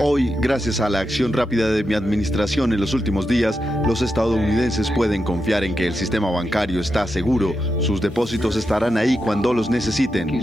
Hoy, gracias a la acción rápida de mi administración en los últimos días, los estadounidenses pueden confiar en que el sistema bancario está seguro. Sus depósitos estarán ahí cuando los necesiten.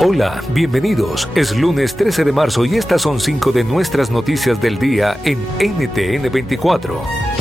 Hola, bienvenidos. Es lunes 13 de marzo y estas son cinco de nuestras noticias del día en NTN 24.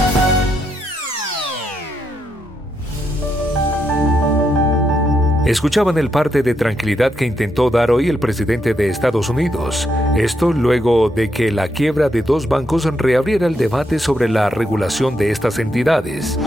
Escuchaban el parte de tranquilidad que intentó dar hoy el presidente de Estados Unidos. Esto luego de que la quiebra de dos bancos reabriera el debate sobre la regulación de estas entidades.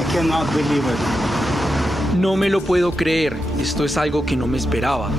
No me lo puedo creer. Esto es algo que no me esperaba.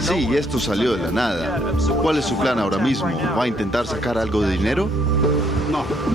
Sí, esto salió de la nada. ¿Cuál es su plan ahora mismo? ¿Va a intentar sacar algo de dinero?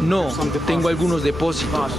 No, tengo algunos depósitos.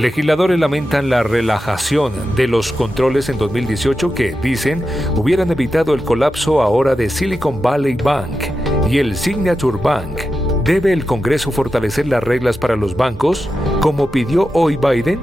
Legisladores lamentan la relajación de los controles en 2018 que, dicen, hubieran evitado el colapso ahora de Silicon Valley Bank y el Signature Bank. ¿Debe el Congreso fortalecer las reglas para los bancos, como pidió hoy Biden?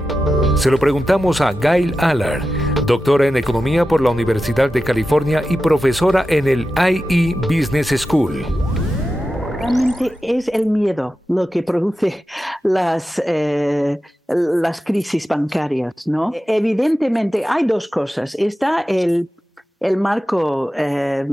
Se lo preguntamos a Gail Allard, doctora en Economía por la Universidad de California y profesora en el IE Business School realmente es el miedo lo que produce las, eh, las crisis bancarias, ¿no? Evidentemente hay dos cosas. Está el, el marco eh,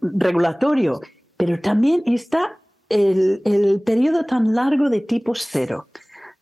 regulatorio, pero también está el, el periodo tan largo de tipos cero.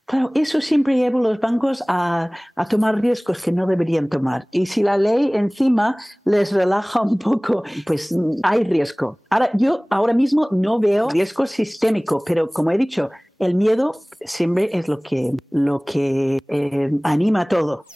Claro, eso siempre lleva a los bancos a, tomar riesgos que no deberían tomar. Y si la ley encima les relaja un poco, pues hay riesgo. Ahora, yo ahora mismo no veo riesgo sistémico, pero como he dicho, el miedo siempre es lo que, lo que eh, anima todo.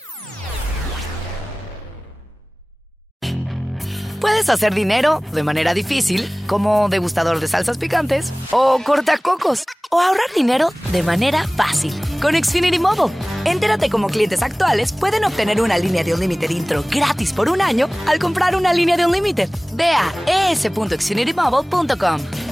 Puedes hacer dinero de manera difícil, como degustador de salsas picantes o cortacocos, o ahorrar dinero de manera fácil con Xfinity Mobile. Entérate cómo clientes actuales pueden obtener una línea de un límite intro gratis por un año al comprar una línea de un límite. Ve a es.xfinitymobile.com.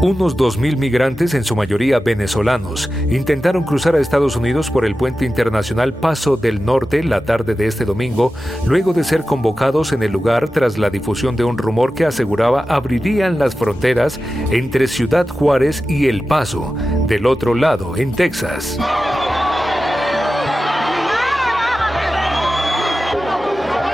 Unos 2.000 migrantes, en su mayoría venezolanos, intentaron cruzar a Estados Unidos por el puente internacional Paso del Norte la tarde de este domingo, luego de ser convocados en el lugar tras la difusión de un rumor que aseguraba abrirían las fronteras entre Ciudad Juárez y El Paso, del otro lado, en Texas.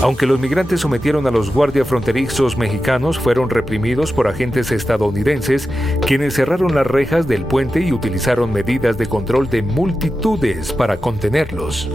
Aunque los migrantes sometieron a los guardias fronterizos mexicanos, fueron reprimidos por agentes estadounidenses, quienes cerraron las rejas del puente y utilizaron medidas de control de multitudes para contenerlos.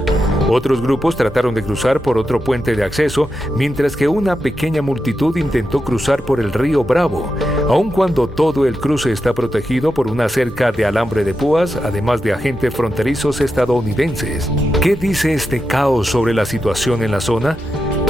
Otros grupos trataron de cruzar por otro puente de acceso, mientras que una pequeña multitud intentó cruzar por el río Bravo, aun cuando todo el cruce está protegido por una cerca de alambre de púas, además de agentes fronterizos estadounidenses. ¿Qué dice este caos sobre la situación en la zona?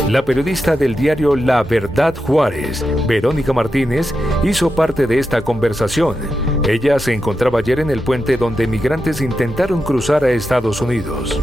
La periodista del diario La Verdad Juárez, Verónica Martínez, hizo parte de esta conversación. Ella se encontraba ayer en el puente donde migrantes intentaron cruzar a Estados Unidos.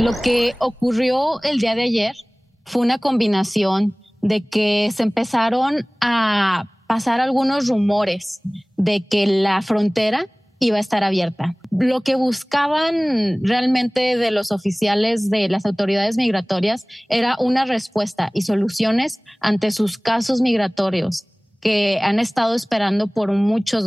Lo que ocurrió el día de ayer fue una combinación de que se empezaron a pasar algunos rumores de que la frontera iba a estar abierta. Lo que buscaban realmente de los oficiales de las autoridades migratorias era una respuesta y soluciones ante sus casos migratorios que han estado esperando por muchos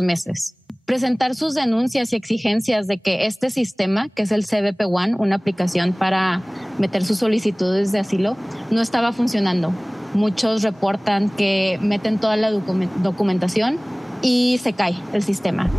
meses. Presentar sus denuncias y exigencias de que este sistema, que es el CBP One, una aplicación para meter sus solicitudes de asilo, no estaba funcionando. Muchos reportan que meten toda la documentación y se cae el sistema.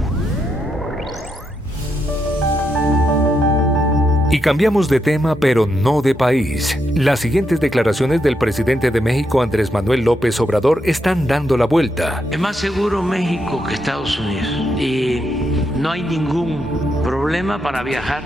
Y cambiamos de tema, pero no de país. Las siguientes declaraciones del presidente de México, Andrés Manuel López Obrador, están dando la vuelta. Es más seguro México que Estados Unidos. Y no hay ningún problema para viajar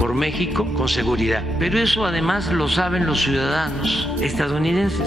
por México con seguridad. Pero eso además lo saben los ciudadanos estadounidenses.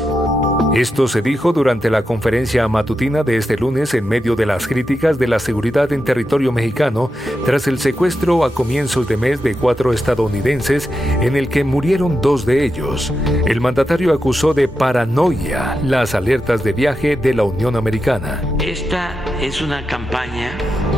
Esto se dijo durante la conferencia matutina de este lunes en medio de las críticas de la seguridad en territorio mexicano tras el secuestro a comienzos de mes de cuatro estadounidenses en el que murieron dos de ellos. El mandatario acusó de paranoia las alertas de viaje de la Unión Americana. Esta es una campaña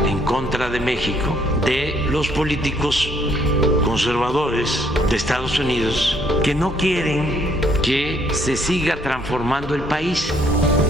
en contra de México de los políticos conservadores de Estados Unidos que no quieren que se siga transformando el país.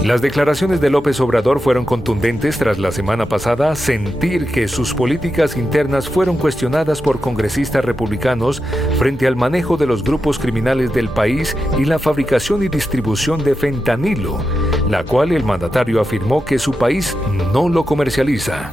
Las declaraciones de López Obrador fueron contundentes tras la semana pasada sentir que sus políticas internas fueron cuestionadas por congresistas republicanos frente al manejo de los grupos criminales del país y la fabricación y distribución de fentanilo, la cual el mandatario afirmó que su país no lo comercializa.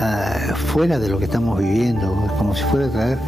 Ah, fuera de lo que estamos viviendo, como si fuera a traer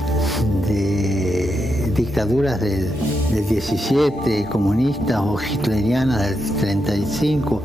de dictaduras del, 17, comunistas o hitlerianas del 35,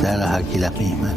traerlas aquí las mismas.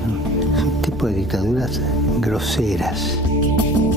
tipo de dictaduras groseras.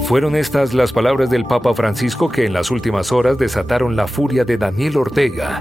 Fueron estas las palabras del Papa Francisco que en las últimas horas desataron la furia de Daniel Ortega.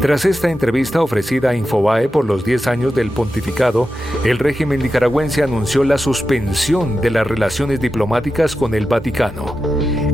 Tras esta entrevista ofrecida a Infobae por los 10 años del pontificado, el régimen nicaragüense anunció la suspensión de las relaciones diplomáticas con el Vaticano.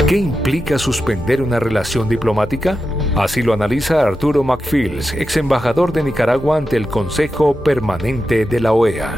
¿Qué implica suspender una relación diplomática? Así lo analiza Arturo McFields, ex embajador de Nicaragua ante el Consejo Permanente de la OEA.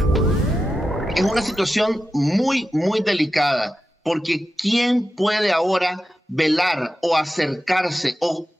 Es una situación muy, muy delicada porque ¿quién puede ahora velar o acercarse o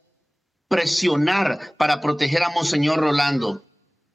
presionar para proteger a Monseñor Rolando?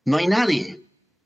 No hay nadie.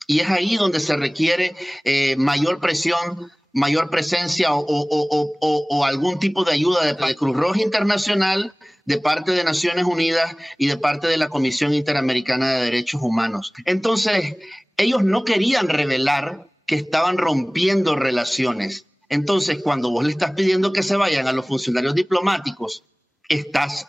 Y es ahí donde se requiere eh, mayor presión, mayor presencia o, algún tipo de ayuda de, de Cruz Roja Internacional, de parte de Naciones Unidas y de parte de la Comisión Interamericana de Derechos Humanos. Entonces, ellos no querían revelar que estaban rompiendo relaciones. Entonces, cuando vos le estás pidiendo que se vayan a los funcionarios diplomáticos, estás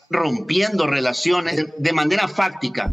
rompiendo relaciones de manera fáctica.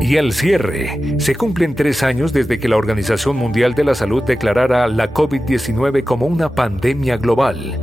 Y al cierre, se cumplen tres años desde que la Organización Mundial de la Salud declarara la COVID-19 como una pandemia global.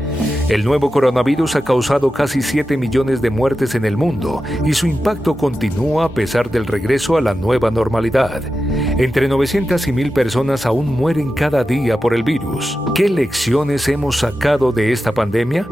El nuevo coronavirus ha causado casi 7 millones de muertes en el mundo y su impacto continúa a pesar del regreso a la nueva normalidad. Entre 900 y 1000 personas aún mueren cada día por el virus. ¿Qué lecciones hemos sacado de esta pandemia?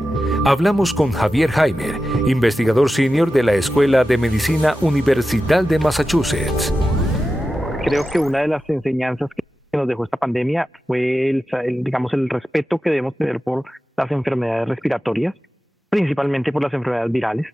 Hablamos con Javier Heimer, investigador senior de la Escuela de Medicina Universidad de Massachusetts. Creo que una de las enseñanzas que nos dejó esta pandemia fue el, digamos el respeto que debemos tener por las enfermedades respiratorias, principalmente por las enfermedades virales.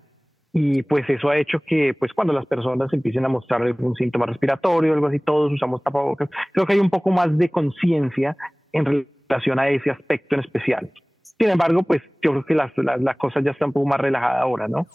Y pues eso ha hecho que pues cuando las personas empiecen a mostrar algún síntoma respiratorio, algo así, todos usamos tapabocas. Creo que hay un poco más de conciencia en relación a ese aspecto en especial. Sin embargo, pues yo creo que las, las, las cosas ya están un poco más relajadas ahora, ¿no?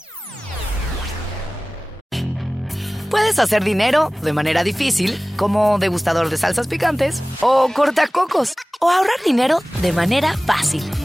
Puedes hacer dinero de manera difícil, como degustador de salsas picantes, o cortacocos, o ahorrar dinero de manera fácil